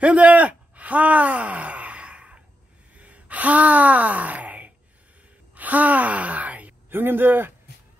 형님들 hi hi hi 형님들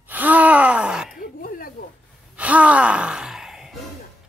hi 뭐 하려고? hi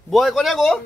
뭐 할 거냐고?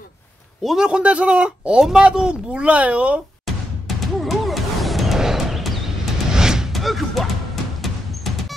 오늘 콘텐츠는 엄마도 몰라요.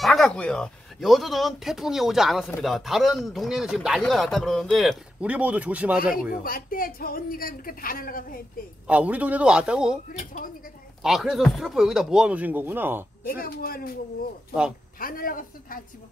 반갑고요 여주는 태풍이 오지 않았습니다 다른 동네는 지금 난리가 났다 그러는데 우리 모두 아이고 조심하자고요 맞대. 저 언니가 이렇게 다 날아가서 했대. 아 우리 동네도 왔다고? 그래 저 언니가 다 했대. 아 그래서 스트로퍼 여기다 모아놓으신 거구나 내가 뭐 하는 거고. 아. 다 날아갔어 다 집어.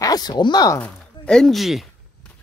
알았어 엄마 NG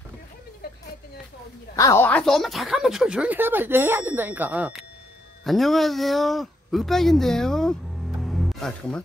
할머니가 다 했더니 저 언니랑. 아 어, 알았어 엄마 잠깐만 좀 조용히 해봐 이제 해야 된다니까 안녕하세요 윽박인데요 아 잠깐만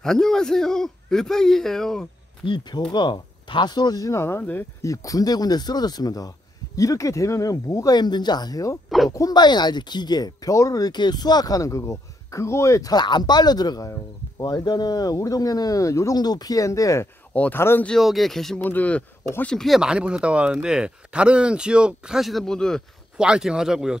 안녕하세요. 윽박이에요. 이 벼가 다 쓰러지진 않았는데 이 군데군데 쓰러졌습니다. 이렇게 되면은 뭐가 힘든지 아세요? 어, 콤바인 알지? 기계. 벼를 이렇게 수확하는 그거. 그거에 잘 안 빨려 들어가요. 와 일단은 우리 동네는 요 정도 피해인데 어, 다른 지역에 계신 분들 어, 훨씬 피해 많이 보셨다고 하는데 다른 지역 사시는 분들 화이팅 하자고요.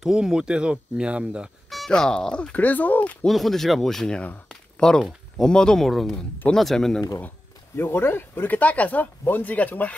도움 못 돼서 미안합니다. 자 그래서 오늘 콘텐츠가 무엇이냐? 바로 엄마도 모르는 존나 재밌는 거. 요거를 이렇게 닦아서 먼지가 정말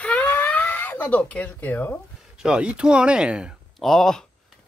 하나도 없게 해줄게요. 자 이 통 안에 아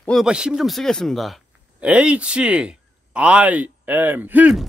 오늘 힘좀 쓰겠습니다. H I M. 힘!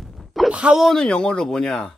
파워는 영어로 뭐냐?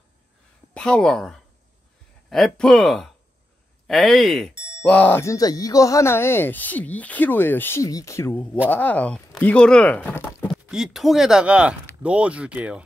파워 F A. 와 진짜 이거 하나에 12kg예요 12kg wow. 이거를 이 통에다가 넣어 줄게요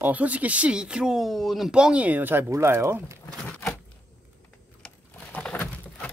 어 솔직히 12kg는 뻥이에요 잘 몰라요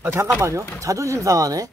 아 잠깐만요 자존심 상하네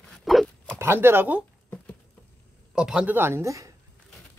아, 반대라고? 어 반대도 아닌데?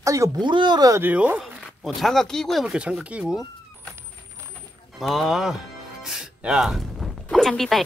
아니 이거 뭐로 열어야 돼요? 어 장갑 끼고 해볼게요 장갑 끼고 아 야 장비빨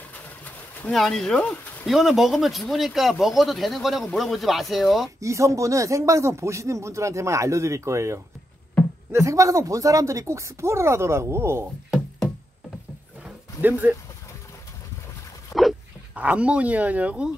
그게 아니죠? 이거는 먹으면 죽으니까 먹어도 되는 거냐고 물어보지 마세요. 이 성분은 생방송 보시는 분들한테만 알려드릴 거예요. 근데 생방송 본 사람들이 꼭 스포를 하더라고. 냄새. 암모니아냐고?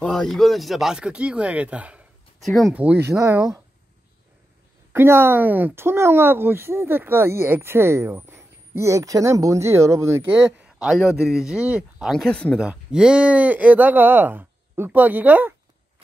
와, 이거는 진짜 마스크 끼고 해야겠다. 지금 보이시나요? 그냥 투명하고 흰색깔 이 액체예요. 이 액체는 뭔지 여러분들께 알려드리지 않겠습니다. 얘에다가 윽박이가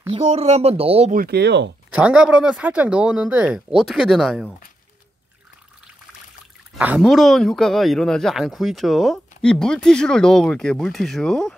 이거를 한번 넣어 볼게요. 장갑을 하나 살짝 넣었는데 어떻게 되나요? 아무런 효과가 일어나지 않고 있죠. 이 물티슈를 넣어 볼게요. 물티슈.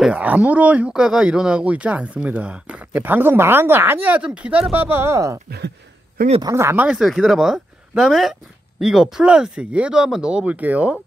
네, 아무런 효과가 일어나고 있지 않습니다. 네, 방송 망한 거 아니야. 좀 기다려 봐봐. 형님 방송 안 망했어요. 기다려 봐. 그 다음에 이거 플라스틱 얘도 한번 넣어 볼게요.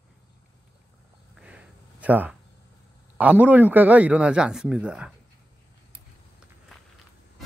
자, 아무런 효과가 일어나지 않습니다.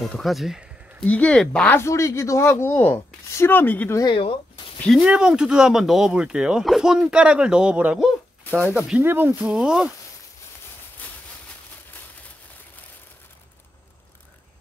어떡하지? 이게 마술이기도 하고 실험이기도 해요. 비닐봉투도 한번 넣어볼게요. 손가락을 넣어보라고? 자, 일단 비닐봉투.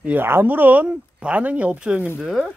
예, 아무런 반응이 없죠, 형님들.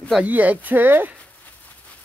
일단 이 액체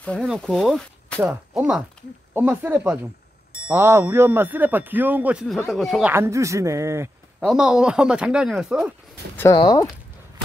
자 해놓고 자 엄마 엄마 쓰레빠 좀아 우리 엄마 쓰레빠 귀여운 거 신으셨다고 저거 안 주시네 아, 엄마 엄마, 장난이었어? 자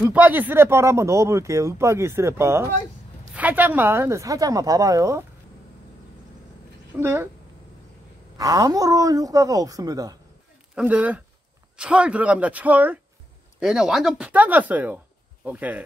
윽박이 쓰레빠를 한번 넣어볼게요. 윽박이 쓰레빠. 살짝만 근데 살짝만 봐봐요. 근데 아무런 효과가 없습니다. 형들 철 들어갑니다 철. 얘는 완전 푹 담갔어요. 오케이.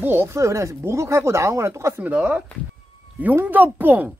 뭐 없어요. 그냥 목욕하고 나온 거랑 똑같습니다. 용접봉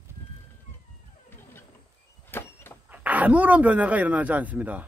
아무런 변화가 일어나지 않습니다.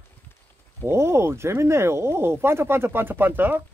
오 재밌네요. 오 반짝반짝 반짝반짝.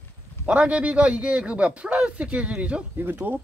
바라개비가 이게 그 뭐야 플라스틱 재질이죠? 이것도?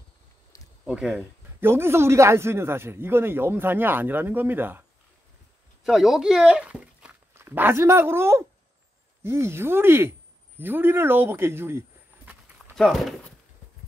오케이. 여기서 우리가 알 수 있는 사실. 이거는 염산이 아니라는 겁니다. 자 여기에 마지막으로 이 유리 유리를 넣어볼게요 유리. 자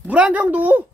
물안경도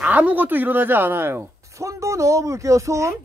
아무것도 일어나지 않아요. 손도 넣어볼게요 손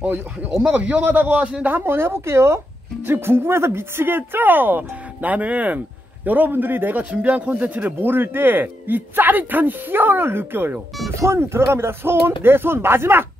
어, 엄마가 위험하다고 하시는데 한번 해볼게요. 지금 궁금해서 미치겠죠? 나는 여러분들이 내가 준비한 콘텐츠를 모를 때 이 짜릿한 희열을 느껴요. 손 들어갑니다. 손 내 손 마지막!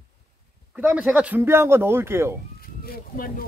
그 다음에 제가 준비한 거 넣을게요. 네, 그만 넣어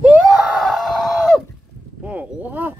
네 어, 와!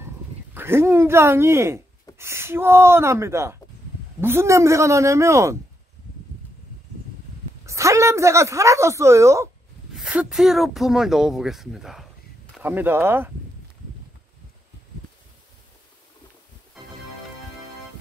굉장히 시원합니다. 무슨 냄새가 나냐면 살 냄새가 사라졌어요. 스티로폼을 넣어 보겠습니다. 갑니다.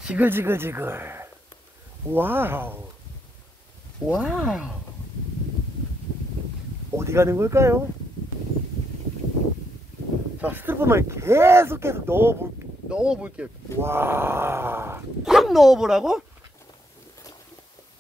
지글지글지글. Wow. Wow. 어디 가는 걸까요? 자, 스티로폼을 계속 계속 넣어볼, 넣어볼게요. 와. 확 넣어보라고?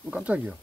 어, 깜짝이야.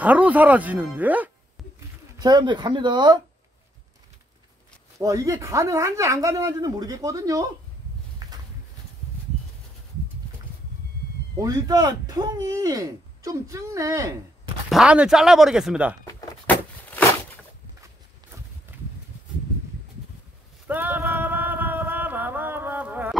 바로 사라지는데? 자, 여러분들 갑니다. 와, 이게 가능한지 안 가능한지는 모르겠거든요. 어, 일단 통이 좀 적네. 반을 잘라버리겠습니다.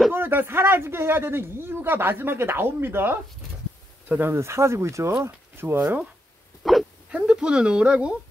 이거를 다 사라지게 해야 되는 이유가 마지막에 나옵니다. 자, 여러분들 사라지고 있죠? 좋아요. 핸드폰을 넣으라고?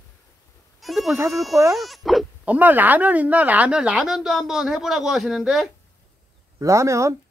핸드폰 사줄 거야? 엄마 라면 있나? 라면 라면도 한번 해보라고 하시는데 라면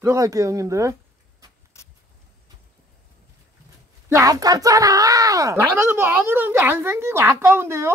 들어갈게요 형님들 야 아깝잖아 라면은 뭐 아무런 게 안 생기고 아까운데요?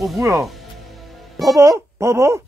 어 뭐야 봐봐 봐봐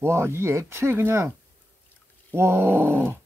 와 이 액체 그냥 와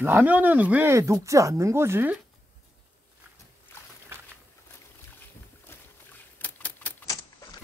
라면은 왜 녹지 않는 거지?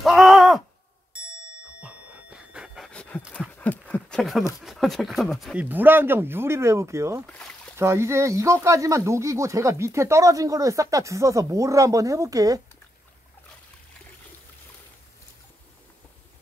아! 잠깐만, 아, 잠깐만. 이 물안경 유리로 해볼게요. 자, 이제 이것까지만 녹이고 제가 밑에 떨어진 거를 싹 다 주워서 모를 한번 해볼게.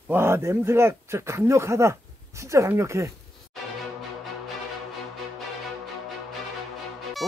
와, 냄새가 진짜 강력하다. 진짜 강력해.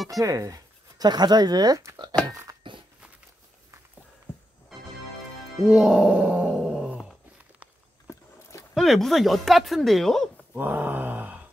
오케이. 자, 가자, 이제. 우와. 형님, 무슨 엿 같은데요? 와.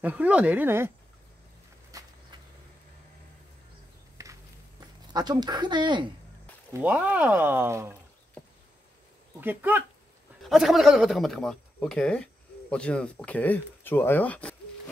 그냥 흘러내리네. 아, 좀 크네. 와. 오케이, 끝! 아, 잠깐만, 잠깐만, 잠깐만, 잠깐만. 오케이. 어찌는, 오케이. 좋아요.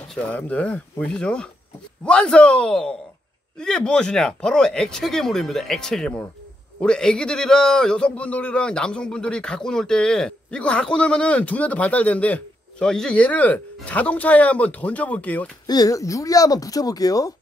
자, 여러분들, 보이시죠? 완성! 이게 무엇이냐? 바로 액체 괴물입니다. 액체 괴물. 우리 애기들이랑 여성분들이랑 남성분들이 갖고 놀 때 이거 갖고 놀면은 두뇌도 발달된대. 자, 이제 얘를 자동차에 한번 던져볼게요. 이제 유리에 한번 붙여볼게요.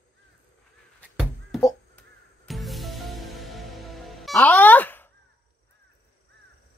어? 아!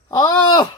아!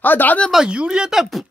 아, 나는 막 유리에다 붙...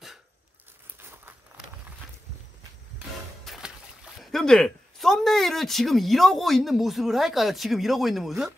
여러분들 썸네일을 지금 이러고 있는 모습을 할까요? 지금 이러고 있는 모습?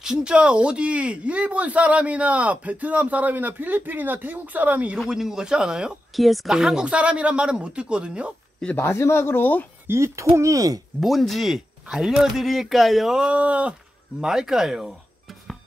진짜 어디 일본 사람이나 베트남 사람이나 필리핀이나 태국 사람이 이러고 있는 것 같지 않아요? 나 Korean. 한국 사람이란 말은 못 듣거든요? 이제 마지막으로 이 통이 뭔지 알려드릴까요? 말까요?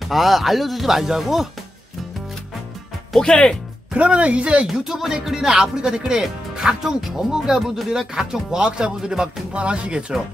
아 알려주지 말자고? 오케이 그러면은 이제 유튜브 댓글이나 아프리카 댓글에 각종 전문가분들이나 각종 과학자분들이 막 등판하시겠죠